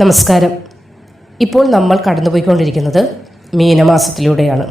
നമസ്കാരം. ഇപ്പോൾ നമ്മൾ കടന്നുപോയിക്കൊണ്ടിരിക്കുന്നത് മീനമാസത്തിലൂടെയാണ്.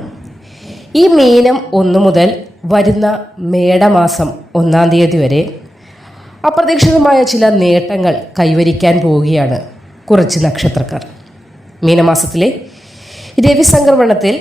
ഈ മീനം ഒന്നു മുതൽ വരുന്ന മേടമാസം ഒന്നാം തീയതി വരെ അപ്രതീക്ഷിതമായ ചില നേട്ടങ്ങൾ കൈവരിക്കാൻ പോവുകയാണ് കുറച്ച് നക്ഷത്രക്കാർ. മീനമാസത്തിലെ രവിസംക്രമണത്തിൽ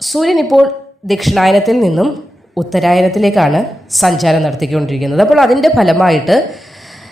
സൂര്യൻ ഇപ്പോൾ ദക്ഷിണായനത്തിൽ നിന്നും ഉത്തരായനത്തിലേക്കാണ് സഞ്ചാരം നടത്തിക്കൊണ്ടിരിക്കുന്നത്. അപ്പോൾ അതിന്റെ ഫലമായിട്ട്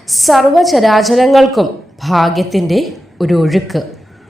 സർവചരാചരങ്ങൾക്കും ഭാഗ്യത്തിന്റെ ഒരു ഒഴുക്ക്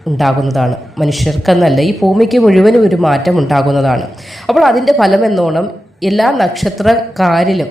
ഉണ്ടാകുന്നതാണ്. മനുഷ്യർക്കെന്നല്ല ഈ ഭൂമിക്ക് മുഴുവനും ഒരു മാറ്റം ഉണ്ടാകുന്നതാണ്. അപ്പോൾ അതിന്റെ ഫലം എന്നോണം എല്ലാ നക്ഷത്രക്കാരിലും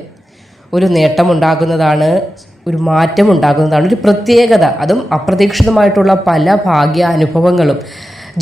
ഒരു നേട്ടമുണ്ടാകുന്നതാണ് ഒരു മാറ്റം ഉണ്ടാകുന്നതാണ് ഒരു പ്രത്യേകത. അതും അപ്രതീക്ഷിതമായിട്ടുള്ള പല ഭാഗ്യ അനുഭവങ്ങളും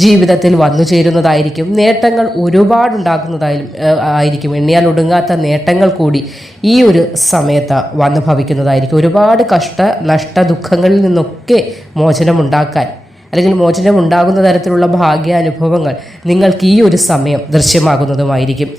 ജീവിതത്തിൽ വന്നു ചേരുന്നതായിരിക്കും. നേട്ടങ്ങൾ ഒരുപാടുണ്ടാകുന്നതായാലും ആയിരിക്കും. എണ്ണിയാൽ ഒടുങ്ങാത്ത നേട്ടങ്ങൾ കൂടി ഈ ഒരു സമയത്ത് വന്നു ഭവിക്കുന്നതായിരിക്കും. ഒരുപാട് കഷ്ട നഷ്ട ദുഃഖങ്ങളിൽ നിന്നൊക്കെ മോചനമുണ്ടാക്കാൻ അല്ലെങ്കിൽ മോചനം ഉണ്ടാകുന്ന തരത്തിലുള്ള ഭാഗ്യാനുഭവങ്ങൾ നിങ്ങൾക്ക് ഈ ഒരു സമയം ദൃശ്യമാകുന്നതുമായിരിക്കും.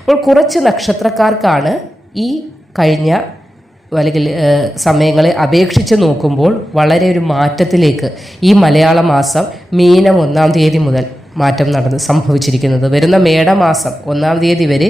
അപ്പോൾ കുറച്ച് നക്ഷത്രക്കാർക്കാണ് ഈ കഴിഞ്ഞ അല്ലെങ്കിൽ സമയങ്ങളെ അപേക്ഷിച്ച് നോക്കുമ്പോൾ വളരെ ഒരു മാറ്റത്തിലേക്ക് ഈ മലയാള മാസം മീനം ഒന്നാം തീയതി മുതൽ മാറ്റം നടന്ന് സംഭവിച്ചിരിക്കുന്നത്. വരുന്ന മേടമാസം ഒന്നാം തീയതി വരെ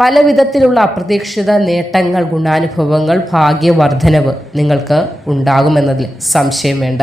പല വിധത്തിലുള്ള അപ്രതീക്ഷിത നേട്ടങ്ങൾ ഗുണാനുഭവങ്ങൾ ഭാഗ്യവർദ്ധനവ് നിങ്ങൾക്ക് ഉണ്ടാകുമെന്നതിൽ സംശയം വേണ്ട.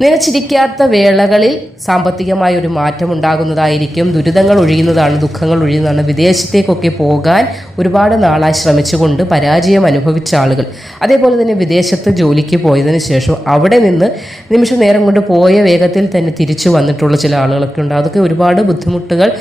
നിലച്ചിരിക്കാത്ത വേളകളിൽ സാമ്പത്തികമായ ഒരു മാറ്റം ഉണ്ടാകുന്നതായിരിക്കും ദുരിതങ്ങൾ ഒഴിയുന്നതാണ് ദുഃഖങ്ങൾ ഒഴിയുന്നതാണ്. വിദേശത്തേക്കൊക്കെ പോകാൻ ഒരുപാട് നാളായി ശ്രമിച്ചുകൊണ്ട് പരാജയം അനുഭവിച്ച ആളുകൾ. അതേപോലെ തന്നെ വിദേശത്ത് ജോലിക്ക് പോയതിനു ശേഷം അവിടെ നിന്ന് നിമിഷ നേരം കൊണ്ട് പോയ വേഗത്തിൽ തന്നെ തിരിച്ചു വന്നിട്ടുള്ള ചില ആളുകളൊക്കെ ഉണ്ട്. അതൊക്കെ ഒരുപാട് ബുദ്ധിമുട്ടുകൾ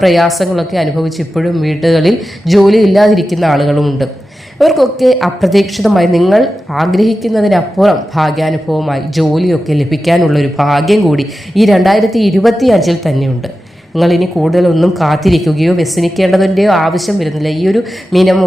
പ്രയാസങ്ങളൊക്കെ അനുഭവിച്ച് ഇപ്പോഴും വീടുകളിൽ ജോലി ഇല്ലാതിരിക്കുന്ന ആളുകളുമുണ്ട് ഇവർക്കൊക്കെ അപ്രതീക്ഷിതമായി നിങ്ങൾ ആഗ്രഹിക്കുന്നതിനപ്പുറം ഭാഗ്യാനുഭവമായി ജോലിയൊക്കെ ലഭിക്കാനുള്ള ഒരു ഭാഗ്യം കൂടി ഈ രണ്ടായിരത്തി ഇരുപത്തി അഞ്ചിൽ തന്നെയുണ്ട്. നിങ്ങൾ ഇനി കൂടുതലൊന്നും കാത്തിരിക്കുകയോ വ്യസനിക്കേണ്ടതിന്റെയോ ആവശ്യം വരുന്നില്ല. ഈ ഒരു മീനം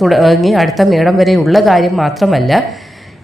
തുടങ്ങി അടുത്ത മേടം വരെ ഉള്ള കാര്യം മാത്രമല്ല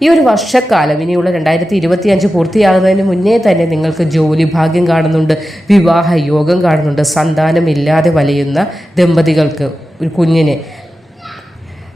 ഈ ഒരു വർഷക്കാലം ഇനിയുള്ള രണ്ടായിരത്തി ഇരുപത്തി അഞ്ച് പൂർത്തിയാകുന്നതിന് മുന്നേ തന്നെ നിങ്ങൾക്ക് ജോലി ഭാഗ്യം കാണുന്നുണ്ട് വിവാഹ യോഗം കാണുന്നുണ്ട് സന്താനമില്ലാതെ വലയുന്ന ദമ്പതികൾക്ക് ഒരു കുഞ്ഞിനെ.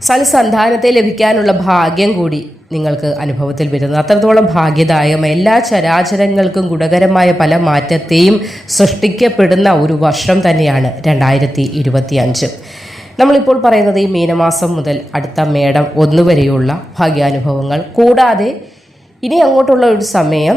സൽസന്താനത്തെ ലഭിക്കാനുള്ള ഭാഗ്യം കൂടി നിങ്ങൾക്ക് അനുഭവത്തിൽ വരുന്നത് അത്രത്തോളം ഭാഗ്യദായകമായ എല്ലാ ചരാചരങ്ങൾക്കും ഗുണകരമായ പല മാറ്റത്തെയും സൃഷ്ടിക്കപ്പെടുന്ന ഒരു വർഷം തന്നെയാണ് രണ്ടായിരത്തി ഇരുപത്തി അഞ്ച് നമ്മളിപ്പോൾ പറയുന്നത് ഈ മീനമാസം മുതൽ അടുത്ത മേടം ഒന്ന് വരെയുള്ള ഭാഗ്യാനുഭവങ്ങൾ. കൂടാതെ ഇനി അങ്ങോട്ടുള്ള ഒരു സമയം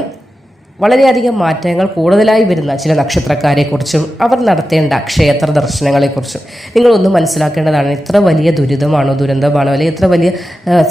വളരെയധികം മാറ്റങ്ങൾ കൂടുതലായി വരുന്ന ചില നക്ഷത്രക്കാരെക്കുറിച്ചും അവർ നടത്തേണ്ട ക്ഷേത്ര ദർശനങ്ങളെക്കുറിച്ചും നിങ്ങളൊന്നും മനസ്സിലാക്കേണ്ടതാണ് ഇത്ര വലിയ ദുരിതമാണോ ദുരന്തമാണോ അല്ലെങ്കിൽ എത്ര വലിയ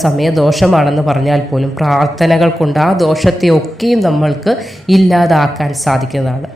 സമയദോഷമാണെന്ന് പറഞ്ഞാൽ പോലും പ്രാർത്ഥനകൾ കൊണ്ട് ആ ദോഷത്തെ ഒക്കെയും നമ്മൾക്ക് ഇല്ലാതാക്കാൻ സാധിക്കുന്നതാണ്.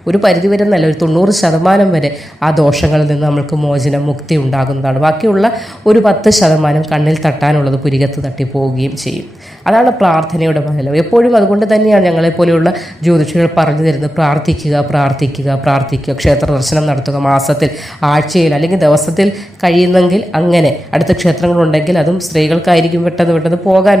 ഒരു പരിധിവരെ നല്ല ഒരു തൊണ്ണൂറ് ശതമാനം വരെ ആ ദോഷങ്ങളിൽ നിന്ന് നമ്മൾക്ക് മോചനം മുക്തി ഉണ്ടാകുന്നതാണ്. ബാക്കിയുള്ള ഒരു പത്ത് ശതമാനം കണ്ണിൽ തട്ടാനുള്ളത് പുരികത്ത് തട്ടി പോവുകയും ചെയ്യും. അതാണ് പ്രാർത്ഥനയുടെ ഫലം എപ്പോഴും അതുകൊണ്ട് തന്നെയാണ് ഞങ്ങളെപ്പോലെയുള്ള ജ്യോതിഷികൾ പറഞ്ഞു തരുന്നത്. പ്രാർത്ഥിക്കുക പ്രാർത്ഥിക്കുക പ്രാർത്ഥിക്കുക. ക്ഷേത്ര ദർശനം നടത്തുക. മാസത്തിൽ ആഴ്ചയിൽ അല്ലെങ്കിൽ ദിവസത്തിൽ കഴിയുന്നെങ്കിൽ അങ്ങനെ. അടുത്ത ക്ഷേത്രങ്ങളുണ്ടെങ്കിൽ അതും സ്ത്രീകൾക്കായിരിക്കും പെട്ടെന്ന് പെട്ടെന്ന് പോകാൻ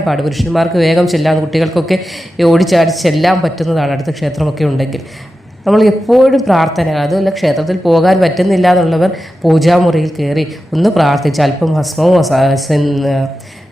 പാട്. പുരുഷന്മാർക്ക് വേഗം ചെല്ലാൻ കുട്ടികൾക്കൊക്കെ ഓടിച്ചാടി ചെല്ലാൻ പറ്റുന്നതാണ് അടുത്ത ക്ഷേത്രമൊക്കെ ഉണ്ടെങ്കിൽ. നമ്മൾ എപ്പോഴും പ്രാർത്ഥനകൾ അതുമല്ല ക്ഷേത്രത്തിൽ പോകാൻ പറ്റുന്നില്ല എന്നുള്ളവർ പൂജാമുറിയിൽ കയറി ഒന്ന് പ്രാർത്ഥിച്ച് അല്പം ഭസ്മമോ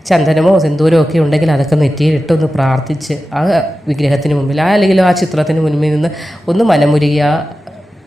ചന്ദനമോ സിന്ദൂരമോ ഒക്കെ ഉണ്ടെങ്കിൽ അതൊക്കെ നെറ്റിയിലിട്ട് ഒന്ന് പ്രാർത്ഥിച്ച് ആ വിഗ്രഹത്തിന് മുമ്പിൽ ആ അല്ലെങ്കിൽ ആ ചിത്രത്തിന് മുന്നിൽ നിന്ന് ഒന്ന് മനമുരുകിയ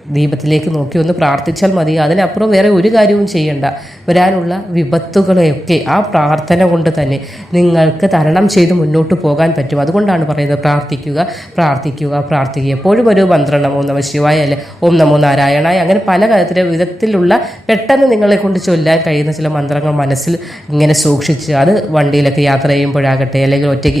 ദീപത്തിലേക്ക് നോക്കി ഒന്ന് പ്രാർത്ഥിച്ചാൽ മതി. അതിനപ്പുറം വേറെ ഒരു കാര്യവും ചെയ്യണ്ട. വരാനുള്ള വിപത്തുകളെയൊക്കെ ആ പ്രാർത്ഥന കൊണ്ട് തന്നെ നിങ്ങൾക്ക് തരണം ചെയ്ത് മുന്നോട്ട് പോകാൻ പറ്റും. അതുകൊണ്ടാണ് പറയുന്നത് പ്രാർത്ഥിക്കുക പ്രാർത്ഥിക്കുക പ്രാർത്ഥിക്കുക. എപ്പോഴും ഒരു മന്ത്രണം ഓം നമ ശിവായ അല്ലെ ഓം നമോ നാരായണായ അങ്ങനെ പല കാര്യത്തിലെ വിധത്തിലുള്ള പെട്ടെന്ന് നിങ്ങളെ കൊണ്ട് ചൊല്ലാൻ കഴിയുന്ന ചില മന്ത്രങ്ങൾ മനസ്സിൽ ഇങ്ങനെ സൂക്ഷിച്ച് അത് വണ്ടിയിലൊക്കെ യാത്ര ചെയ്യുമ്പോഴാകട്ടെ അല്ലെങ്കിൽ ഒറ്റയ്ക്ക്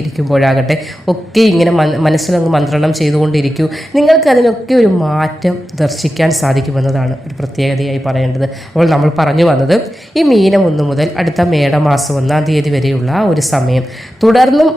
ഇരിക്കുമ്പോഴാകട്ടെ ഒക്കെ ഇങ്ങനെ മന- മനസ്സിലങ്ങ് മന്ത്രണം ചെയ്തുകൊണ്ടിരിക്കൂ. നിങ്ങൾക്ക് അതിനൊക്കെ ഒരു മാറ്റം ദർശിക്കാൻ സാധിക്കുമെന്നതാണ് ഒരു പ്രത്യേകതയായി പറയേണ്ടത്. അപ്പോൾ നമ്മൾ പറഞ്ഞു വന്നത് ഈ മീനം ഒന്ന് മുതൽ അടുത്ത മേടമാസം ഒന്നാം തീയതി വരെയുള്ള ഒരു സമയം. തുടർന്നും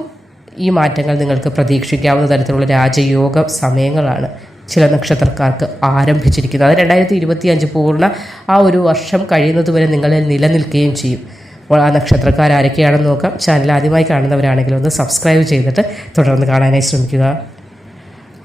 ഈ മാറ്റങ്ങൾ നിങ്ങൾക്ക് പ്രതീക്ഷിക്കാവുന്ന തരത്തിലുള്ള രാജയോഗ സമയങ്ങളാണ് ചില നക്ഷത്രക്കാർക്ക് ആരംഭിച്ചിരിക്കുന്നത്. അത് രണ്ടായിരത്തി ഇരുപത്തി അഞ്ച് പൂർണ ആ ഒരു വർഷം കഴിയുന്നതുവരെ നിങ്ങളിൽ നിലനിൽക്കുകയും ചെയ്യും. അപ്പോൾ ആ നക്ഷത്രക്കാർ ആരൊക്കെയാണെന്ന് നോക്കാം. ചാനൽ ആദ്യമായി കാണുന്നവരാണെങ്കിൽ ഒന്ന് സബ്സ്ക്രൈബ് ചെയ്തിട്ട് തുടർന്ന് കാണാനായി ശ്രമിക്കുക.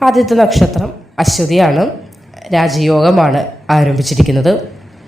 ആദ്യത്തെ നക്ഷത്രം അശ്വതിയാണ്. രാജയോഗമാണ് ആരംഭിച്ചിരിക്കുന്നത്.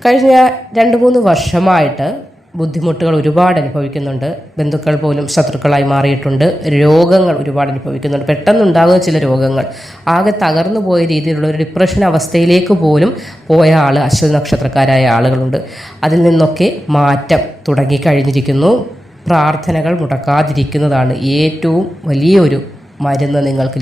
കഴിഞ്ഞ രണ്ട് മൂന്ന് വർഷമായിട്ട് ബുദ്ധിമുട്ടുകൾ ഒരുപാട് അനുഭവിക്കുന്നുണ്ട്. ബന്ധുക്കൾ പോലും ശത്രുക്കളായി മാറിയിട്ടുണ്ട്. രോഗങ്ങൾ ഒരുപാട് അനുഭവിക്കുന്നുണ്ട്. പെട്ടെന്നുണ്ടാകുന്ന ചില രോഗങ്ങൾ. ആകെ തകർന്നു പോയ രീതിയിലുള്ള ഒരു ഡിപ്രഷൻ അവസ്ഥയിലേക്ക് പോലും പോയ ആൾ അശ്വതി നക്ഷത്രക്കാരായ ആളുകളുണ്ട്. അതിൽ നിന്നൊക്കെ മാറ്റം തുടങ്ങിക്കഴിഞ്ഞിരിക്കുന്നു പ്രാർത്ഥനകൾ മുടക്കാതിരിക്കുന്നതാണ് ഏറ്റവും വലിയൊരു മരുന്ന് നിങ്ങൾക്ക്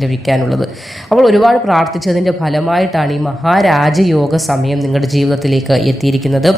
ലഭിക്കാനുള്ളത്. അവൾ ഒരുപാട് പ്രാർത്ഥിച്ചതിന്റെ ഫലമായിട്ടാണ് ഈ മഹാരാജയോഗ സമയം നിങ്ങളുടെ ജീവിതത്തിലേക്ക് എത്തിയിരിക്കുന്നത്.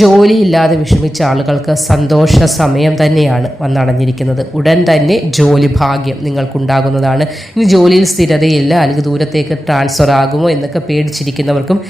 ജോലിയില്ലാതെ വിഷമിച്ച ആളുകൾക്ക് സന്തോഷ സമയം തന്നെയാണ് വന്നടഞ്ഞിരിക്കുന്നത്. ഉടൻ തന്നെ ജോലി ഭാഗ്യം നിങ്ങൾക്കുണ്ടാകുന്നതാണ്. ഇനി ജോലിയിൽ സ്ഥിരതയില്ല അല്ലെങ്കിൽ ദൂരത്തേക്ക് ട്രാൻസ്ഫർ ആകുമോ എന്നൊക്കെ പേടിച്ചിരിക്കുന്നവർക്കും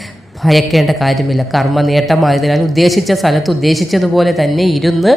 ഭയക്കേണ്ട കാര്യമില്ല. കർമ്മ നേട്ടമായതിനാൽ ഉദ്ദേശിച്ച സ്ഥലത്ത് ഉദ്ദേശിച്ചതുപോലെ തന്നെ ഇരുന്ന്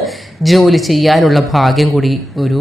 ജോലി ചെയ്യാനുള്ള ഭാഗ്യം കൂടി ഒരു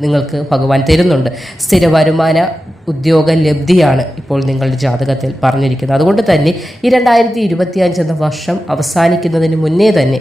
നിങ്ങൾക്ക് ഭഗവാൻ തരുന്നുണ്ട്. സ്ഥിര വരുമാന ഉദ്യോഗ ലബ്ധിയാണ് ഇപ്പോൾ നിങ്ങളുടെ ജാതകത്തിൽ പറഞ്ഞിരിക്കുന്നത്. അതുകൊണ്ട് തന്നെ ഈ രണ്ടായിരത്തി ഇരുപത്തിയഞ്ച് എന്ന വർഷം അവസാനിക്കുന്നതിന് മുന്നേ തന്നെ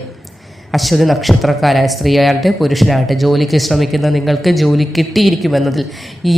അശ്വതി നക്ഷത്രക്കാരായ സ്ത്രീയായിട്ട് പുരുഷനായിട്ട് ജോലിക്ക് ശ്രമിക്കുന്ന നിങ്ങൾക്ക് ജോലി കിട്ടിയിരിക്കുമെന്നതിൽ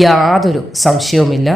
യാതൊരു സംശയവുമില്ല.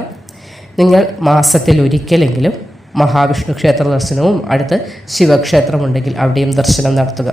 നിങ്ങൾ മാസത്തിൽ ഒരിക്കലെങ്കിലും മഹാവിഷ്ണു ക്ഷേത്ര ദർശനവും അടുത്ത് ശിവക്ഷേത്രമുണ്ടെങ്കിൽ അവിടെയും ദർശനം നടത്തുക.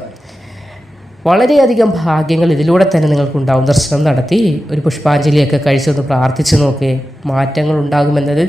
വളരെയധികം ഭാഗ്യങ്ങൾ ഇതിലൂടെ തന്നെ നിങ്ങൾക്കുണ്ടാവും. ദർശനം നടത്തി ഒരു പുഷ്പാഞ്ജലിയൊക്കെ കഴിച്ചൊന്ന് പ്രാർത്ഥിച്ചു നോക്കി മാറ്റങ്ങൾ ഉണ്ടാകുമെന്നതിൽ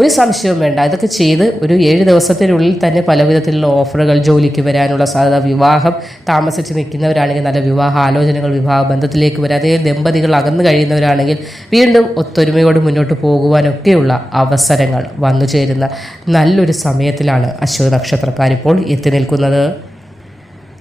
ഒരു സംശയവും വേണ്ട. ഇതൊക്കെ ചെയ്ത് ഒരു ഏഴ് ദിവസത്തിനുള്ളിൽ തന്നെ പല വിധത്തിലുള്ള ഓഫറുകൾ ജോലിക്ക് വരാനുള്ള സാധ്യത വിവാഹം താമസിച്ച് നിൽക്കുന്നവരാണെങ്കിൽ നല്ല വിവാഹ ആലോചനകൾ വിവാഹ ബന്ധത്തിലേക്ക് വരാൻ അതേ ദമ്പതികൾ അകന്നു കഴിയുന്നവരാണെങ്കിൽ വീണ്ടും ഒത്തൊരുമയോട് മുന്നോട്ട് പോകുവാനൊക്കെയുള്ള അവസരങ്ങൾ വന്നു ചേരുന്ന നല്ലൊരു സമയത്തിലാണ് അശ്വതി നക്ഷത്രക്കാരിപ്പോൾ എത്തി നിൽക്കുന്നത്.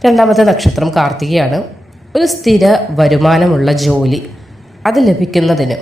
രണ്ടാമത്തെ നക്ഷത്രം കാർത്തികയാണ്. ഒരു സ്ഥിര വരുമാനമുള്ള ജോലി. അത് ലഭിക്കുന്നതിന്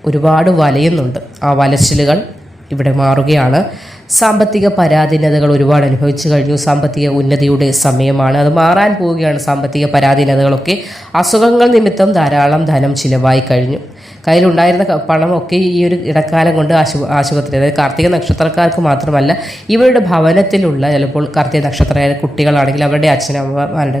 ഒരുപാട് വലയുന്നുണ്ട്. ആ വലച്ചിലുകൾ ഇവിടെ മാറുകയാണ്. സാമ്പത്തിക പരാധീനതകൾ ഒരുപാട് അനുഭവിച്ചു കഴിഞ്ഞു. സാമ്പത്തിക ഉന്നതിയുടെ സമയമാണ്. അത് മാറാൻ പോവുകയാണ് സാമ്പത്തിക പരാധീനതകളൊക്കെ. അസുഖങ്ങൾ നിമിത്തം ധാരാളം ധനം ചിലവായി കഴിഞ്ഞു. കയ്യിലുണ്ടായിരുന്ന പണമൊക്കെ ഈ ഒരു ഇടക്കാലം കൊണ്ട് ആശു ആശുപത്രി അതായത് കാർത്തിക നക്ഷത്രക്കാർക്ക് മാത്രമല്ല ഇവരുടെ ഭവനത്തിലുള്ള ചിലപ്പോൾ കാർത്തിക നക്ഷത്രക്കാരെ കുട്ടികളാണെങ്കിൽ അവരുടെ അച്ഛനമ്മമാരുടെ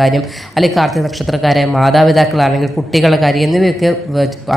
കാര്യം അല്ലെങ്കിൽ കാർത്തിക നക്ഷത്രക്കാരായ മാതാപിതാക്കളാണെങ്കിൽ കുട്ടികളുടെ കാര്യം എന്നിവയൊക്കെ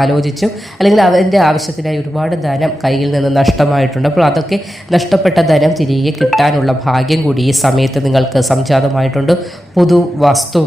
ആലോചിച്ചും അല്ലെങ്കിൽ അവന്റെ ആവശ്യത്തിനായി ഒരുപാട് ധനം കയ്യിൽ നിന്ന് നഷ്ടമായിട്ടുണ്ട്. അപ്പോൾ അതൊക്കെ നഷ്ടപ്പെട്ട ധനം തിരികെ കിട്ടാനുള്ള ഭാഗ്യം കൂടി ഈ സമയത്ത് നിങ്ങൾക്ക് സംജാതമായിട്ടുണ്ട്. പുതു വസ്തു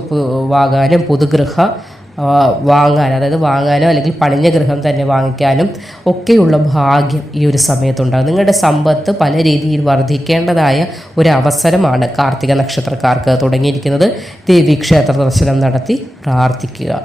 വാങ്ങാനും പുതുഗൃഹ വാങ്ങാൻ അതായത് വാങ്ങാനോ അല്ലെങ്കിൽ പണിഞ്ഞ ഗൃഹം തന്നെ വാങ്ങിക്കാനും ഒക്കെയുള്ള ഭാഗ്യം ഈ ഒരു സമയത്തുണ്ടാകും. നിങ്ങളുടെ സമ്പത്ത് പല രീതിയിൽ വർദ്ധിക്കേണ്ടതായ ഒരു അവസരമാണ് കാർത്തിക നക്ഷത്രക്കാർക്ക് തുടങ്ങിയിരിക്കുന്നത്. ദേവി ക്ഷേത്ര ദർശനം നടത്തി പ്രാർത്ഥിക്കുക.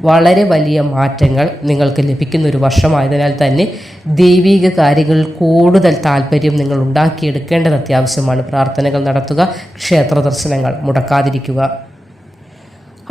വളരെ വലിയ മാറ്റങ്ങൾ നിങ്ങൾക്ക് ലഭിക്കുന്ന ഒരു വർഷമായതിനാൽ തന്നെ ദൈവിക കാര്യങ്ങളിൽ കൂടുതൽ താല്പര്യം നിങ്ങൾ ഉണ്ടാക്കിയെടുക്കേണ്ടത് അത്യാവശ്യമാണ്. പ്രാർത്ഥനകൾ നടത്തുക ക്ഷേത്ര ദർശനങ്ങൾ മുടക്കാതിരിക്കുക.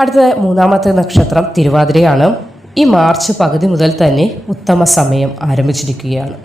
അടുത്ത മൂന്നാമത്തെ നക്ഷത്രം തിരുവാതിരയാണ്. ഈ മാർച്ച് പകുതി മുതൽ തന്നെ ഉത്തമ സമയം ആരംഭിച്ചിരിക്കുകയാണ്.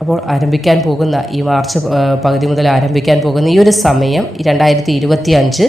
അപ്പോൾ ആരംഭിക്കാൻ പോകുന്ന ഈ മാർച്ച് പകുതി മുതൽ ആരംഭിക്കാൻ പോകുന്ന ഈ ഒരു സമയം രണ്ടായിരത്തി ഇരുപത്തി അഞ്ച്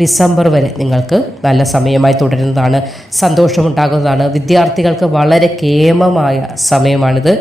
ഡിസംബർ വരെ നിങ്ങൾക്ക് നല്ല സമയമായി തുടരുന്നതാണ്. സന്തോഷമുണ്ടാകുന്നതാണ്. വിദ്യാർത്ഥികൾക്ക് വളരെ കേമമായ സമയമാണിത്.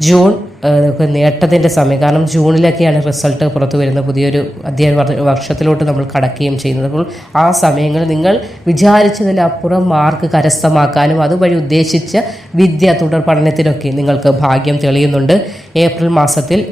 ജൂൺ നമുക്ക് നേട്ടത്തിന്റെ സമയം. കാരണം ജൂണിലൊക്കെയാണ് റിസൾട്ട് പുറത്തു വരുന്ന പുതിയൊരു അധ്യയന വർഷത്തിലോട്ട് നമ്മൾ കടക്കുകയും ചെയ്യുന്നത്. അപ്പോൾ ആ സമയങ്ങളിൽ നിങ്ങൾ വിചാരിച്ചതിലപ്പുറം മാർക്ക് കരസ്ഥമാക്കാനും അതുവഴി ഉദ്ദേശിച്ച വിദ്യ തുടർ പഠനത്തിനൊക്കെ നിങ്ങൾക്ക് ഭാഗ്യം തെളിയുന്നുണ്ട്. ഏപ്രിൽ മാസത്തിൽ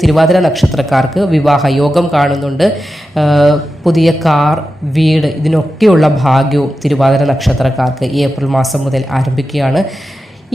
തിരുവാതിര നക്ഷത്രക്കാർക്ക് വിവാഹ യോഗം കാണുന്നുണ്ട്. പുതിയ കാർ വീട് ഇതിനൊക്കെയുള്ള ഭാഗ്യവും തിരുവാതിര നക്ഷത്രക്കാർക്ക് ഏപ്രിൽ മാസം മുതൽ ആരംഭിക്കുകയാണ്.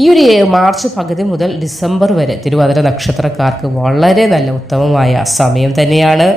ഈ ഒരു മാർച്ച് പകുതി മുതൽ ഡിസംബർ വരെ തിരുവാതിര നക്ഷത്രക്കാർക്ക് വളരെ നല്ല ഉത്തമമായ സമയം തന്നെയാണ്.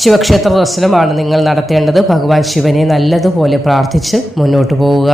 ശിവക്ഷേത്ര ദർശനമാണ് നിങ്ങൾ നടത്തേണ്ടത്. ഭഗവാൻ ശിവനെ നല്ലതുപോലെ പ്രാർത്ഥിച്ച് മുന്നോട്ട് പോവുക.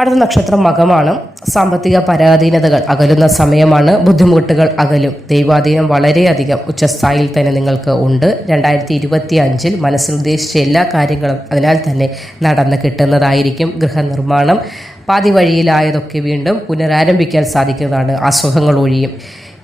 അടുത്ത നക്ഷത്രം മകമാണ്. സാമ്പത്തിക പരാധീനതകൾ അകലുന്ന സമയമാണ്. ബുദ്ധിമുട്ടുകൾ അകലും. ദൈവാധീനം വളരെയധികം ഉച്ചസ്ഥായിയിൽ തന്നെ നിങ്ങൾക്ക് ഉണ്ട്. രണ്ടായിരത്തി ഇരുപത്തി അഞ്ചിൽ മനസ്സിൽ ഉദ്ദേശിച്ച എല്ലാ കാര്യങ്ങളും അതിനാൽ തന്നെ നടന്ന് കിട്ടുന്നതായിരിക്കും ഗൃഹനിർമ്മാണം. പാതി വഴിയിലായതൊക്കെ വീണ്ടും പുനരാരംഭിക്കാൻ സാധിക്കുന്നതാണ് അസുഖങ്ങൾ ഒഴിയും.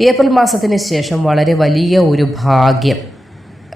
ഏപ്രിൽ മാസത്തിന് ശേഷം വളരെ വലിയ ഒരു ഭാഗ്യം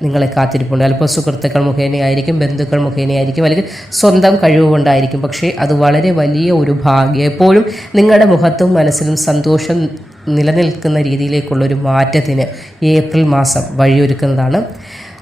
നിങ്ങളെ കാത്തിരിപ്പുണ്ട്. അല്പം സുഹൃത്തുക്കൾ മുഖേനയായിരിക്കും ബന്ധുക്കൾ മുഖേനയായിരിക്കും അല്ലെങ്കിൽ സ്വന്തം കഴിവ് കൊണ്ടായിരിക്കും. പക്ഷേ അത് വളരെ വലിയ ഒരു ഭാഗ്യം. എപ്പോഴും നിങ്ങളുടെ മുഖത്തും മനസ്സിലും സന്തോഷം നിലനിൽക്കുന്ന രീതിയിലേക്കുള്ള ഒരു മാറ്റത്തിന് ഏപ്രിൽ മാസം വഴിയൊരുക്കുന്നതാണ്.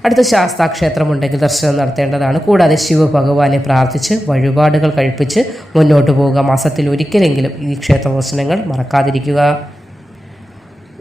അടുത്ത ശാസ്താക്ഷേത്രമുണ്ടെങ്കിൽ ദർശനം നടത്തേണ്ടതാണ്. കൂടാതെ ശിവഭഗവാനെ പ്രാർത്ഥിച്ച് വഴിപാടുകൾ കഴിപ്പിച്ച് മുന്നോട്ട് പോവുക. മാസത്തിൽ ഒരിക്കലെങ്കിലും ഈ ക്ഷേത്ര ദർശനങ്ങൾ മറക്കാതിരിക്കുക.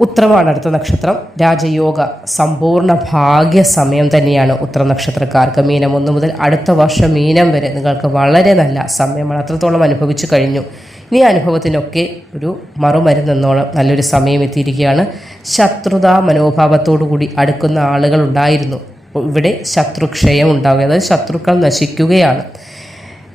ഉത്രമാണ് അടുത്ത നക്ഷത്രം. രാജയോഗ സമ്പൂർണ ഭാഗ്യ സമയം തന്നെയാണ് ഉത്തര നക്ഷത്രക്കാർക്ക് മീനം. ഒന്ന് മുതൽ അടുത്ത വർഷം മീനം വരെ നിങ്ങൾക്ക് വളരെ നല്ല സമയമാണ്. അത്രത്തോളം അനുഭവിച്ചു കഴിഞ്ഞു. ഇനി അനുഭവത്തിനൊക്കെ ഒരു മറുമരുന്നെന്നോളം നല്ലൊരു സമയം എത്തിയിരിക്കുകയാണ്. ശത്രുതാ മനോഭാവത്തോടു കൂടി അടുക്കുന്ന ആളുകൾ ഉണ്ടായിരുന്നു. ഇവിടെ ശത്രുക്ഷയം ഉണ്ടാവുക അതായത് ശത്രുക്കൾ നശിക്കുകയാണ്.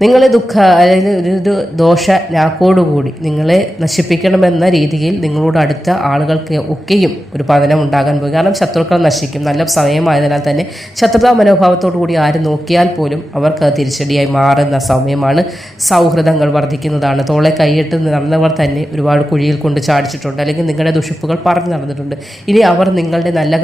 നിങ്ങളെ ദുഃഖ അതായത് ഒരു ദോഷ നാക്കോടുകൂടി നിങ്ങളെ നശിപ്പിക്കണമെന്ന രീതിയിൽ നിങ്ങളോട് അടുത്ത ആളുകൾക്ക് ഒക്കെയും ഒരു പതനം ഉണ്ടാകാൻ പോകും. കാരണം ശത്രുക്കൾ നശിക്കും. നല്ല സമയമായതിനാൽ തന്നെ ശത്രുതാ മനോഭാവത്തോടു കൂടി ആര് നോക്കിയാൽ പോലും അവർക്ക് തിരിച്ചടിയായി മാറുന്ന സമയമാണ് സൗഹൃദങ്ങൾ വർദ്ധിക്കുന്നതാണ്. തോളെ കൈയിട്ട് നടന്നവർ തന്നെ ഒരുപാട് കുഴിയിൽ കൊണ്ട് ചാടിച്ചിട്ടുണ്ട്. അല്ലെങ്കിൽ നിങ്ങളുടെ ദുഷിപ്പുകൾ പറഞ്ഞു നടന്നിട്ടുണ്ട്. ഇനി അവർ നിങ്ങളുടെ നല്ല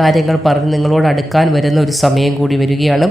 കാര്യങ്ങൾ പറഞ്ഞ് നിങ്ങളോട് അടുക്കാൻ വരുന്ന ഒരു സമയം കൂടി വരികയാണ്.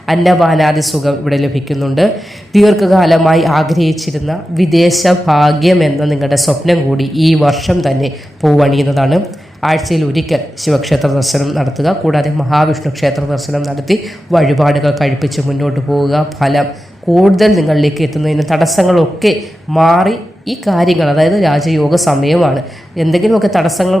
അന്നപാനാദി സുഖം ഇവിടെ ലഭിക്കുന്നുണ്ട്. ദീർഘകാലമായി ആഗ്രഹിച്ചിരുന്ന വിദേശ ഭാഗ്യം എന്ന നിങ്ങളുടെ സ്വപ്നം കൂടി ഈ വർഷം തന്നെ പൂവണിയുന്നതാണ്. ആഴ്ചയിൽ ഒരിക്കൽ ശിവക്ഷേത്ര ദർശനം നടത്തുക കൂടാതെ മഹാവിഷ്ണു ക്ഷേത്ര ദർശനം നടത്തി വഴിപാടുകൾ കഴിപ്പിച്ച് മുന്നോട്ട് പോവുക. ഫലം കൂടുതൽ നിങ്ങളിലേക്ക് എത്തുന്നതിന് തടസ്സങ്ങളൊക്കെ മാറി ഈ കാര്യങ്ങൾ അതായത് രാജയോഗ സമയമാണ്. എന്തെങ്കിലുമൊക്കെ തടസ്സങ്ങൾ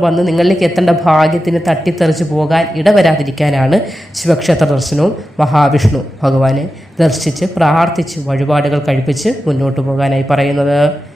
വന്ന് നിങ്ങളിലേക്ക് എത്തേണ്ട ഭാഗ്യത്തിന് തട്ടിത്തെറിച്ച് പോകാൻ ഇടവരാതിരിക്കാനാണ് ശിവക്ഷേത്ര ദർശനവും മഹാവിഷ്ണു ഭഗവാനെ ദർശിച്ച് പ്രാർത്ഥിച്ച് വഴിപാടുകൾ കഴിപ്പിച്ച് മുന്നോട്ട് പോകാനായി പറയുന്നത്.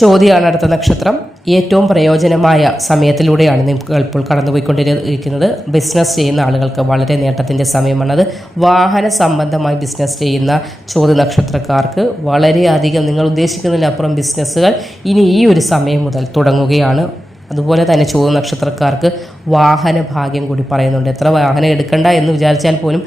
ചോദ്യമാണ് അടുത്ത നക്ഷത്രം. ഏറ്റവും പ്രയോജനമായ സമയത്തിലൂടെയാണ് നിങ്ങൾ ഇപ്പോൾ കടന്നുപോയിക്കൊണ്ടിരിക്കുന്നത്. ബിസിനസ് ചെയ്യുന്ന ആളുകൾക്ക് വളരെ നേട്ടത്തിന്റെ സമയമാണത് വാഹന സംബന്ധമായി ബിസിനസ് ചെയ്യുന്ന ചോദ്യ നക്ഷത്രക്കാർക്ക് വളരെയധികം നിങ്ങൾ ഉദ്ദേശിക്കുന്നതിനപ്പുറം ബിസിനസ്സുകൾ ഇനി ഈ ഒരു സമയം മുതൽ തുടങ്ങുകയാണ്. അതുപോലെ തന്നെ ചോദ്യ നക്ഷത്രക്കാർക്ക് വാഹന ഭാഗ്യം കൂടി പറയുന്നുണ്ട്. എത്ര വാഹനം എടുക്കണ്ട എന്ന് വിചാരിച്ചാൽ പോലും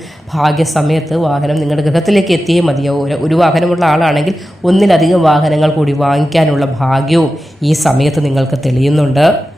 ഭാഗ്യസമയത്ത് വാഹനം നിങ്ങളുടെ ഗൃഹത്തിലേക്ക് എത്തിയേ മതിയാവും. ഒരു ഒരു വാഹനമുള്ള ആളാണെങ്കിൽ ഒന്നിലധികം വാഹനങ്ങൾ കൂടി വാങ്ങിക്കാനുള്ള ഭാഗ്യവും ഈ സമയത്ത് നിങ്ങൾക്ക് തെളിയുന്നുണ്ട്.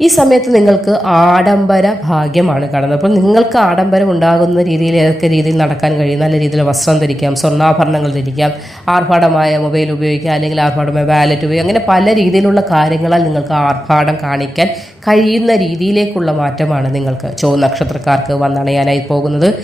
ഈ സമയത്ത് നിങ്ങൾക്ക് ആഡംബര ഭാഗ്യമാണ് കാണുന്നത്. അപ്പോൾ നിങ്ങൾക്ക് ആഡംബരം ഉണ്ടാകുന്ന രീതിയിൽ ഏതൊക്കെ രീതിയിൽ നടക്കാൻ കഴിയും? നല്ല രീതിയിൽ വസ്ത്രം ധരിക്കാം സ്വർണാഭരണങ്ങൾ ധരിക്കാം ആർഭാടമായ മൊബൈൽ ഉപയോഗിക്കാം അല്ലെങ്കിൽ ആർഭാടമായ വാലറ്റ് ഉപയോഗിക്കുക അങ്ങനെ പല രീതിയിലുള്ള കാര്യങ്ങളാൽ നിങ്ങൾക്ക് ആർഭാടം കാണിക്കാൻ കഴിയുന്ന രീതിയിലേക്കുള്ള മാറ്റമാണ് നിങ്ങൾക്ക് ചോ നക്ഷത്രക്കാർക്ക് വന്നണയാനായി പോകുന്നത്.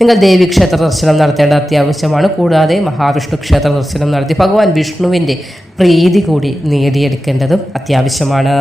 നിങ്ങൾ ദേവീക്ഷേത്ര ദർശനം നടത്തേണ്ട അത്യാവശ്യമാണ്. കൂടാതെ മഹാവിഷ്ണു ക്ഷേത്ര ദർശനം നടത്തി ഭഗവാൻ വിഷ്ണുവിന്റെ പ്രീതി കൂടി നേടിയെടുക്കേണ്ടതും അത്യാവശ്യമാണ്.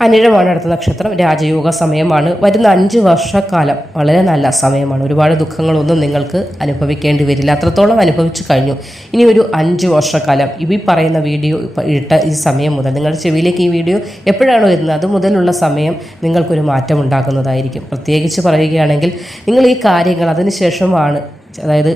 അനിഴമാണ് അടുത്ത നക്ഷത്രം. രാജയോഗ സമയമാണ്. വരുന്ന അഞ്ച് വർഷക്കാലം വളരെ നല്ല സമയമാണ്. ഒരുപാട് ദുഃഖങ്ങളൊന്നും നിങ്ങൾക്ക് അനുഭവിക്കേണ്ടി വരില്ല. അത്രത്തോളം അനുഭവിച്ചു കഴിഞ്ഞു. ഇനി ഒരു അഞ്ച് വർഷക്കാലം. ഈ പറയുന്ന വീഡിയോ ഇട്ട ഈ സമയം മുതൽ നിങ്ങളുടെ ചെവിയിലേക്ക് ഈ വീഡിയോ എപ്പോഴാണോ വരുന്നത് അത് മുതലുള്ള സമയം നിങ്ങൾക്കൊരു മാറ്റം ഉണ്ടാക്കുന്നതായിരിക്കും പ്രത്യേകിച്ച് പറയുകയാണെങ്കിൽ നിങ്ങൾ ഈ കാര്യങ്ങൾ അതിനുശേഷമാണ് അതായത്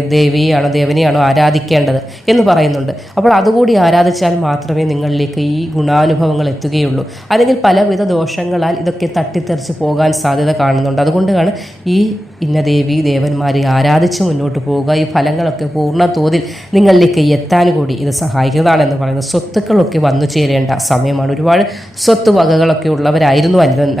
ദേവിയാണോ ദേവനെയാണോ ആരാധിക്കേണ്ടത് എന്ന് പറയുന്നുണ്ട്. അപ്പോൾ അതുകൂടി ആരാധിച്ചാൽ മാത്രമേ നിങ്ങളിലേക്ക് ഈ ഗുണാനുഭവങ്ങൾ എത്തുകയുള്ളൂ. അല്ലെങ്കിൽ പലവിധ ദോഷങ്ങളാൽ ഇതൊക്കെ തട്ടിത്തെറിച്ച് പോകാൻ സാധ്യത കാണുന്നുണ്ട്. അതുകൊണ്ടാണ് ഈ ഇന്ന ദേവി ദേവന്മാരെ ആരാധിച്ച് മുന്നോട്ട് പോവുക. ഈ ഫലങ്ങളൊക്കെ പൂർണ തോതിൽ നിങ്ങളിലേക്ക് എത്താൻ കൂടി ഇത് സഹായിക്കുന്നതാണെന്ന് പറയുന്നത് സ്വത്തുക്കളൊക്കെ വന്നു ചേരേണ്ട സമയമാണ്. ഒരുപാട് സ്വത്ത് വകകളൊക്കെ ഉള്ളവരായിരുന്നു അനുരം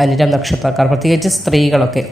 അനിരം നക്ഷത്രക്കാർ. പ്രത്യേകിച്ച് സ്ത്രീകളൊക്കെ.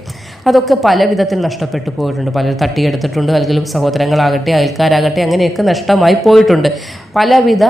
അതൊക്കെ പല വിധത്തിൽ നഷ്ടപ്പെട്ടു പോയിട്ടുണ്ട്. പലരും തട്ടിയെടുത്തിട്ടുണ്ട്. അല്ലെങ്കിൽ സഹോദരങ്ങളാകട്ടെ അയൽക്കാരാകട്ടെ അങ്ങനെയൊക്കെ നഷ്ടമായി പോയിട്ടുണ്ട്. പലവിധ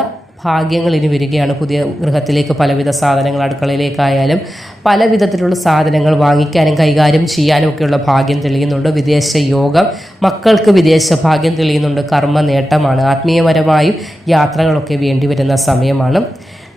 ഭാഗ്യങ്ങൾ ഇനി വരികയാണ്. പുതിയ ഗൃഹത്തിലേക്ക് പലവിധ സാധനങ്ങൾ അടുക്കളയിലേക്കായാലും പല വിധത്തിലുള്ള സാധനങ്ങൾ വാങ്ങിക്കാനും കൈകാര്യം ചെയ്യാനും ഒക്കെയുള്ള ഭാഗ്യം തെളിയുന്നുണ്ട്. വിദേശ യോഗം മക്കൾക്ക് വിദേശ ഭാഗ്യം തെളിയുന്നുണ്ട്. കർമ്മ നേട്ടമാണ്. ആത്മീയപരമായും യാത്രകളൊക്കെ വേണ്ടി വരുന്ന സമയമാണ്.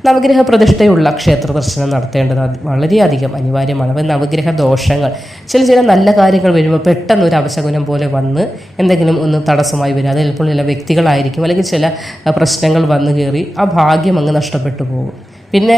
നവഗ്രഹ പ്രതിഷ്ഠയുള്ള ക്ഷേത്ര ദർശനം നടത്തേണ്ടത് വളരെയധികം അനിവാര്യമാണ്. അപ്പോൾ നവഗ്രഹ ദോഷങ്ങൾ ചില ചില നല്ല കാര്യങ്ങൾ വരുമ്പോൾ പെട്ടെന്ന് ഒരു അവശകുനം പോലെ വന്ന് എന്തെങ്കിലും ഒന്ന് തടസ്സമായി വരും. അത് ചിലപ്പോൾ ചില വ്യക്തികളായിരിക്കും അല്ലെങ്കിൽ ചില പ്രശ്നങ്ങൾ വന്നു കയറി ആ ഭാഗ്യം അങ്ങ് നഷ്ടപ്പെട്ടു പോകും. പിന്നെ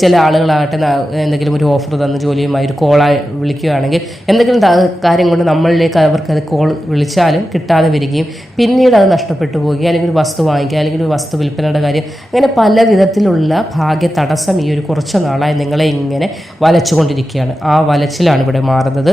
ചില ആളുകളാകട്ടെ എന്തെങ്കിലും ഒരു ഓഫർ തന്ന ജോലിയുമായി ഒരു കോൾ വിളിക്കുകയാണെങ്കിൽ എന്തെങ്കിലും കാര്യം കൊണ്ട് നമ്മളിലേക്ക് അവർക്ക് അത് കോൾ വിളിച്ചാലും കിട്ടാതെ വരികയും പിന്നീട് അത് നഷ്ടപ്പെട്ടു പോവുകയും അല്ലെങ്കിൽ ഒരു വസ്തു വാങ്ങിക്കുക അല്ലെങ്കിൽ ഒരു വസ്തു വിൽപ്പനയുടെ കാര്യം അങ്ങനെ പല വിധത്തിലുള്ള ഭാഗ്യ തടസ്സം ഈ ഒരു കുറച്ച് നാളായി നിങ്ങളെ ഇങ്ങനെ വലച്ചുകൊണ്ടിരിക്കുകയാണ്. ആ വലച്ചിലാണ് ഇവിടെ മാറുന്നത്.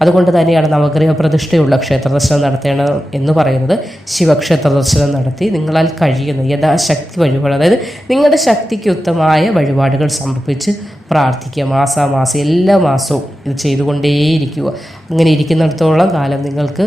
അതുകൊണ്ട് തന്നെയാണ് നവഗ്രഹ പ്രതിഷ്ഠയുള്ള ക്ഷേത്ര ദർശനം നടത്തേണ്ടത് എന്ന് പറയുന്നത്. ശിവക്ഷേത്ര ദർശനം നടത്തി നിങ്ങളാൽ കഴിയുന്ന യഥാശക്തി വഴിപാട്. അതായത് നിങ്ങളുടെ ശക്തിക്ക് ഉത്തമമായ വഴിപാടുകൾ സമർപ്പിച്ച് പ്രാർത്ഥിക്കുക. മാസാമാസം എല്ലാ മാസവും ഇത് ചെയ്തുകൊണ്ടേയിരിക്കുക. അങ്ങനെ ഇരിക്കുന്നിടത്തോളം കാലം നിങ്ങൾക്ക്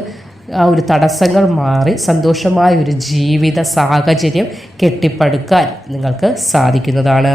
ആ ഒരു തടസ്സങ്ങൾ മാറി സന്തോഷമായ ഒരു ജീവിത സാഹചര്യം കെട്ടിപ്പടുക്കാൻ നിങ്ങൾക്ക് സാധിക്കുന്നതാണ്.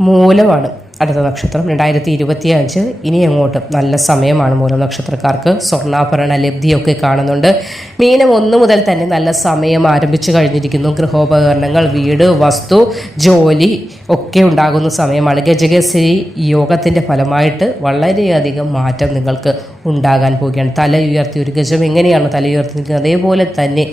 മൂലമാണ് അടുത്ത നക്ഷത്രം രണ്ടായിരത്തി ഇരുപത്തി അഞ്ച് ഇനി അങ്ങോട്ട് നല്ല സമയമാണ് മൂലം നക്ഷത്രക്കാർക്ക്. സ്വർണാഭരണ ലബ്ധിയൊക്കെ കാണുന്നുണ്ട്. മീനം ഒന്ന് മുതൽ തന്നെ നല്ല സമയം ആരംഭിച്ചു കഴിഞ്ഞിരിക്കുന്നു. ഗൃഹോപകരണങ്ങൾ വീട് വസ്തു ജോലി ഒക്കെ ഉണ്ടാകുന്ന സമയമാണ്. ഗജകശ്രീ യോഗത്തിന്റെ ഫലമായിട്ട് വളരെയധികം മാറ്റം നിങ്ങൾക്ക് ഉണ്ടാകാൻ പോവുകയാണ്. തല ഉയർത്തി ഒരു ഗജം എങ്ങനെയാണ് തല ഉയർത്തി നിൽക്കുന്നത് അതേപോലെ തന്നെ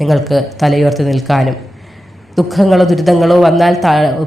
നിങ്ങൾക്ക് തല ഉയർത്തി നിൽക്കാനും ദുഃഖങ്ങളോ ദുരിതങ്ങളോ വന്നാൽ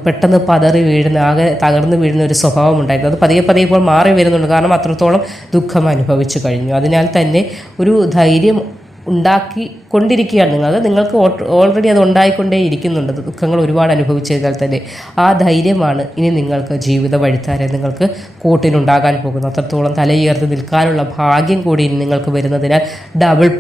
പെട്ടെന്ന് പതറി വീഴുന്ന ആകെ തകർന്നു വീഴുന്ന ഒരു സ്വഭാവം ഉണ്ടായിരുന്നു അത് പതിയെ പതിയെ ഇപ്പോൾ മാറി വരുന്നുണ്ട്. കാരണം അത്രത്തോളം ദുഃഖം അനുഭവിച്ചു കഴിഞ്ഞു. അതിനാൽ തന്നെ ഒരു ധൈര്യം ഉണ്ടാക്കി കൊണ്ടിരിക്കുകയാണ് നിങ്ങൾ. അത് നിങ്ങൾക്ക് ഓൾറെഡി അത് ഉണ്ടായിക്കൊണ്ടേ ഇരിക്കുന്നുണ്ട്. ദുഃഖങ്ങൾ ഒരുപാട് അനുഭവിച്ചതിനാൽ തന്നെ ആ ധൈര്യമാണ് ഇനി നിങ്ങൾക്ക് ജീവിത വഴിത്താരെ നിങ്ങൾക്ക് കൂട്ടിനുണ്ടാകാൻ പോകുന്നത്. അത്രത്തോളം തലയുയർത്തി നിൽക്കാനുള്ള ഭാഗ്യം കൂടി ഇനി നിങ്ങൾക്ക് വരുന്നതിനാൽ ഡബിൾ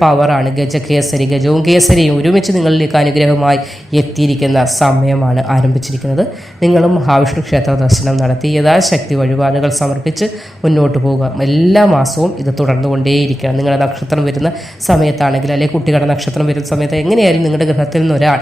പവറാണ് ഗജകേസരി ഗജവും കേസരിയും ഒരുമിച്ച് നിങ്ങളിലേക്ക് അനുഗ്രഹമായി എത്തിയിരിക്കുന്ന സമയമാണ് ആരംഭിച്ചിരിക്കുന്നത്. നിങ്ങളും മഹാവിഷ്ണു ക്ഷേത്ര ദർശനം നടത്തി യഥാശക്തി വഴിപാടുകൾ സമർപ്പിച്ച് മുന്നോട്ട് പോകുക. എല്ലാ മാസവും ഇത് തുടർന്നുകൊണ്ടേയിരിക്കണം. നിങ്ങളുടെ നക്ഷത്രം വരുന്ന സമയത്താണെങ്കിൽ അല്ലെങ്കിൽ കുട്ടികളുടെ വരുന്ന സമയത്ത് എങ്ങനെയായാലും നിങ്ങളുടെ ഗ്രഹത്തിൽ നിന്ന് ഒരാൾ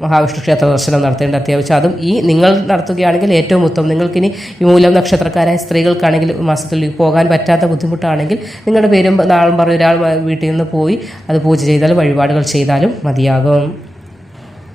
മഹാവിഷ്ണു ക്ഷേത്ര ദർശനം നടത്തേണ്ട അത്യാവശ്യം. അതും ഈ നിങ്ങൾ നടത്തുകയാണെങ്കിൽ ഏറ്റവും ഉത്തമം. നിങ്ങൾക്കിനി ഈ മൂലം നക്ഷത്രക്കാരായ സ്ത്രീകൾക്കാണെങ്കിൽ മാസത്തിൽ പോകാൻ പറ്റാത്ത ബുദ്ധിമുട്ടാണെങ്കിൽ നിങ്ങളുടെ പേരും നാളും പറയും ഒരാൾ വീട്ടിൽ നിന്ന് പോയി അത് പൂജ ചെയ്താലും വഴിപാടുകൾ ചെയ്താലും മതിയാകും.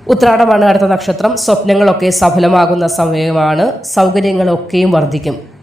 ഉത്രാടമാണ് അടുത്ത നക്ഷത്രം. സ്വപ്നങ്ങളൊക്കെ സഫലമാകുന്ന സമയമാണ്. സൗകര്യങ്ങളൊക്കെയും വർദ്ധിക്കും.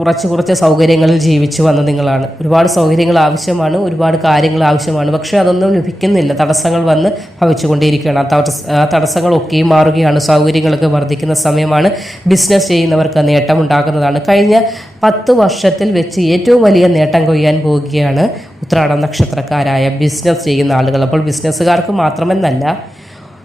കുറച്ച് കുറച്ച് സൗകര്യങ്ങളിൽ ജീവിച്ചു വന്ന നിങ്ങളാണ്. ഒരുപാട് സൗകര്യങ്ങൾ ആവശ്യമാണ് ഒരുപാട് കാര്യങ്ങൾ ആവശ്യമാണ്. പക്ഷേ അതൊന്നും ലഭിക്കുന്നില്ല. തടസ്സങ്ങൾ വന്ന് ഭവിച്ചുകൊണ്ടേയിരിക്കുകയാണ്. ആ തടസ്സങ്ങളൊക്കെയും മാറുകയാണ്. സൗകര്യങ്ങളൊക്കെ വർദ്ധിക്കുന്ന സമയമാണ് ബിസിനസ് ചെയ്യുന്നവർക്ക് നേട്ടം ഉണ്ടാകുന്നതാണ് കഴിഞ്ഞ പത്ത് വർഷത്തിൽ വെച്ച് ഏറ്റവും വലിയ നേട്ടം കൊയ്യാൻ പോവുകയാണ് ഉത്രാടം നക്ഷത്രക്കാരായ ബിസിനസ് ചെയ്യുന്ന ആളുകൾ. അപ്പോൾ ബിസിനസ്സുകാർക്ക് മാത്രമെന്നല്ല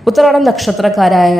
ഉത്രാടം നക്ഷത്രക്കാരായ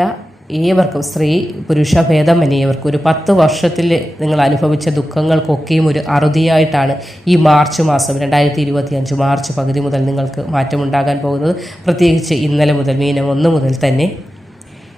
ഏവർക്കും സ്ത്രീ പുരുഷ ഭേദമന്യേവർക്കും ഒരു പത്ത് വർഷത്തിൽ നിങ്ങൾ അനുഭവിച്ച ദുഃഖങ്ങൾക്കൊക്കെയും ഒരു അറുതിയായിട്ടാണ് ഈ മാർച്ച് മാസം രണ്ടായിരത്തി ഇരുപത്തി അഞ്ച് മാർച്ച് പകുതി മുതൽ നിങ്ങൾക്ക് മാറ്റമുണ്ടാകാൻ പോകുന്നത്. പ്രത്യേകിച്ച് ഇന്നലെ മുതൽ മീനം ഒന്ന് മുതൽ തന്നെ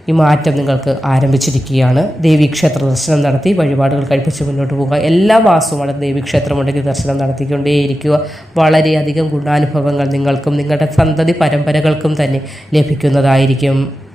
ഈ മാറ്റം നിങ്ങൾക്ക് ആരംഭിച്ചിരിക്കുകയാണ്. ദേവീക്ഷേത്ര ദർശനം നടത്തി വഴിപാടുകൾ കഴിപ്പിച്ച് മുന്നോട്ട് പോകുക എല്ലാ മാസവും അവിടെ ദേവീക്ഷേത്രമുണ്ടെങ്കിൽ ദർശനം നടത്തിക്കൊണ്ടേയിരിക്കുക. വളരെയധികം ഗുണാനുഭവങ്ങൾ നിങ്ങൾക്കും നിങ്ങളുടെ സന്തതി പരമ്പരകൾക്കും തന്നെ ലഭിക്കുന്നതായിരിക്കും.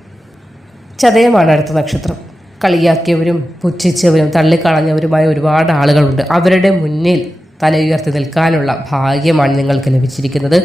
ചതയമാണ് അടുത്ത നക്ഷത്രം. കളിയാക്കിയവരും പുച്ഛിച്ചവരും തള്ളിക്കളഞ്ഞവരുമായ ഒരുപാട് ആളുകളുണ്ട്. അവരുടെ മുന്നിൽ തല ഉയർത്തി നിൽക്കാനുള്ള ഭാഗ്യമാണ് നിങ്ങൾക്ക് ലഭിച്ചിരിക്കുന്നത്.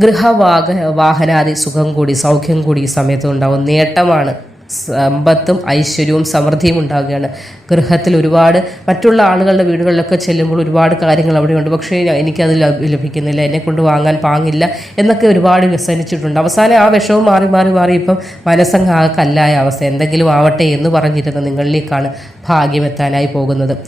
ഗൃഹവാഹ വാഹനാദി സുഖം കൂടി സൗഖ്യം കൂടി ഈ സമയത്ത് ഉണ്ടാവും. നേട്ടമാണ് സമ്പത്തും ഐശ്വര്യവും സമൃദ്ധിയും ഉണ്ടാവുകയാണ് ഗൃഹത്തിൽ ഒരുപാട് മറ്റുള്ള ആളുകളുടെ വീടുകളിലൊക്കെ ചെല്ലുമ്പോൾ ഒരുപാട് കാര്യങ്ങൾ അവിടെയുണ്ട്. പക്ഷേ എനിക്കത് ലഭിക്കുന്നില്ല. എന്നെ കൊണ്ട് വാങ്ങാൻ പാങ്ങില്ല എന്നൊക്കെ ഒരുപാട് വ്യസനിച്ചിട്ടുണ്ട്. അവസാനം ആ വിഷവും മാറി മാറി മാറി ഇപ്പം മനസ്സങ്ങ് കല്ലായ അവസ്ഥ. എന്തെങ്കിലും ആവട്ടെ എന്ന് പറഞ്ഞിരുന്ന നിങ്ങളിലേക്കാണ് ഭാഗ്യമെത്താനായി പോകുന്നത്.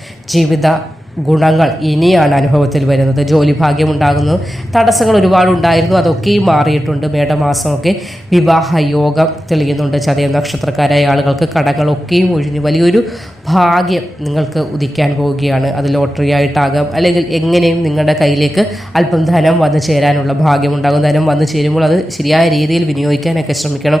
ജീവിത ഗുണങ്ങൾ ഇനിയാണ് അനുഭവത്തിൽ വരുന്നത്. ജോലി ഭാഗ്യം ഉണ്ടാകുന്നു തടസ്സങ്ങൾ ഒരുപാട് ഉണ്ടായിരുന്നു. അതൊക്കെയും മാറിയിട്ടുണ്ട്. മേടമാസമൊക്കെ വിവാഹ യോഗം തെളിയുന്നുണ്ട്. ചതയ നക്ഷത്രക്കാരായ ആളുകൾക്ക് കടങ്ങളൊക്കെയും ഒഴിഞ്ഞു. വലിയൊരു ഭാഗ്യം നിങ്ങൾക്ക് ഉദിക്കാൻ പോവുകയാണ്. അത് ലോട്ടറി ആയിട്ടാകാം അല്ലെങ്കിൽ എങ്ങനെയും നിങ്ങളുടെ കയ്യിലേക്ക് അല്പം ധനം വന്നു ചേരാനുള്ള ഭാഗ്യമുണ്ടാകും. ധനം വന്നു ചേരുമ്പോൾ അത് ശരിയായ രീതിയിൽ വിനിയോഗിക്കാനൊക്കെ ശ്രമിക്കണം.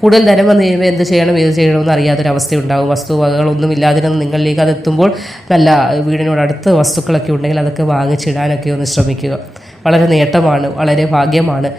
കൂടുതൽ ധനം വന്നു കഴിയുമ്പോൾ എന്ത് ചെയ്യണം ഏത് ചെയ്യണമെന്ന് അറിയാത്തൊരവസ്ഥ ഉണ്ടാകും വസ്തുവകകളൊന്നും ഇല്ലാതിരുന്ന് നിങ്ങളിലേക്ക് അതെത്തുമ്പോൾ നല്ല വീടിനോട് അടുത്ത് വസ്തുക്കളൊക്കെ ഉണ്ടെങ്കിൽ അതൊക്കെ വാങ്ങിച്ചിടാനൊക്കെ ഒന്ന് ശ്രമിക്കുക. വളരെ നേട്ടമാണ് വളരെ ഭാഗ്യമാണ്.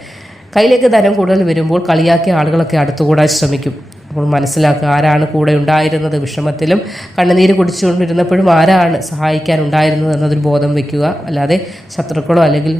കയ്യിലേക്ക് ധനം കൂടുതൽ വരുമ്പോൾ കളിയാക്കിയ ആളുകളൊക്കെ അടുത്തുകൂടാൻ ശ്രമിക്കും. അപ്പോൾ മനസ്സിലാക്കുക ആരാണ് കൂടെ ഉണ്ടായിരുന്നത്. വിഷമത്തിലും കണ്ണുനീര് കുടിച്ചുകൊണ്ടിരുന്നപ്പോഴും ആരാണ് സഹായിക്കാൻ ഉണ്ടായിരുന്നത് എന്നതൊരു ബോധം വയ്ക്കുക അല്ലാതെ ശത്രുക്കളോ അല്ലെങ്കിൽ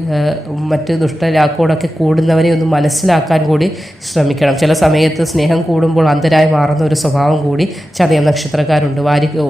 മറ്റ് ദുഷ്ടരാക്കോടൊക്കെ കൂടുന്നവരെ ഒന്ന് മനസ്സിലാക്കാൻ കൂടി ശ്രമിക്കണം. ചില സമയത്ത് സ്നേഹം കൂടുമ്പോൾ അന്തരായി മാറുന്ന ഒരു സ്വഭാവം കൂടി ചതയ നക്ഷത്രക്കാരുണ്ട്. വാരിക്കോ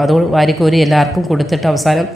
അതോ വാരിക്കോരി എല്ലാവർക്കും കൊടുത്തിട്ട് അവസാനം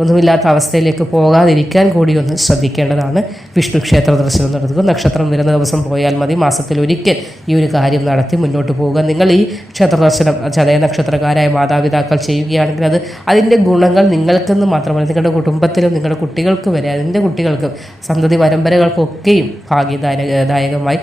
ഒന്നുമില്ലാത്ത അവസ്ഥയിലേക്ക് പോകാതിരിക്കാൻ കൂടി ഒന്ന് ശ്രദ്ധിക്കേണ്ടതാണ്. വിഷ്ണു ക്ഷേത്ര ദർശനം നടത്തുക. നക്ഷത്രം വരുന്ന ദിവസം പോയാൽ മതി. മാസത്തിൽ ഒരിക്കൽ ഈ ഒരു കാര്യം നടത്തി മുന്നോട്ട് പോവുക. നിങ്ങൾ ഈ ക്ഷേത്ര ദർശനം ചതയ നക്ഷത്രക്കാരായ മാതാപിതാക്കൾ ചെയ്യുകയാണെങ്കിൽ അത് അതിന്റെ ഗുണങ്ങൾ നിങ്ങൾക്കെന്ന് മാത്രമല്ല. നിങ്ങളുടെ കുടുംബത്തിലും നിങ്ങളുടെ കുട്ടികൾക്ക് വരെ അതിന്റെ കുട്ടികൾക്കും സന്തതി പരമ്പരകൾക്കൊക്കെയും ഭാഗ്യദായകമായി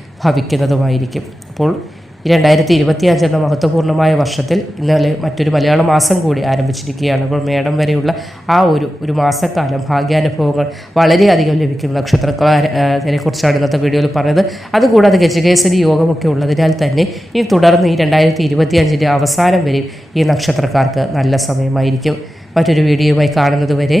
ഭവിക്കുന്നതുമായിരിക്കും. അപ്പോൾ ഈ രണ്ടായിരത്തി ഇരുപത്തിയഞ്ച് എന്ന മഹത്വപൂർണമായ വർഷത്തിൽ ഇന്നലെ മറ്റൊരു മലയാള മാസം കൂടി ആരംഭിച്ചിരിക്കുകയാണ്. അപ്പോൾ മേടം വരെയുള്ള ആ ഒരു ഒരു മാസക്കാലം ഭാഗ്യാനുഭവങ്ങൾ വളരെയധികം ലഭിക്കും നക്ഷത്രക്കാരെ കുറിച്ചാണ് ഇന്നത്തെ വീഡിയോയിൽ പറഞ്ഞത്. അതുകൂടാതെ ഗജകേസരി യോഗമൊക്കെ ഉള്ളതിനാൽ തന്നെ ഈ തുടർന്ന് ഈ രണ്ടായിരത്തി ഇരുപത്തിയഞ്ചിന്റെ അവസാനം വരെയും ഈ നക്ഷത്രക്കാർക്ക് നല്ല സമയമായിരിക്കും. മറ്റൊരു വീഡിയോയുമായി കാണുന്നത് വരെ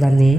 നന്ദി.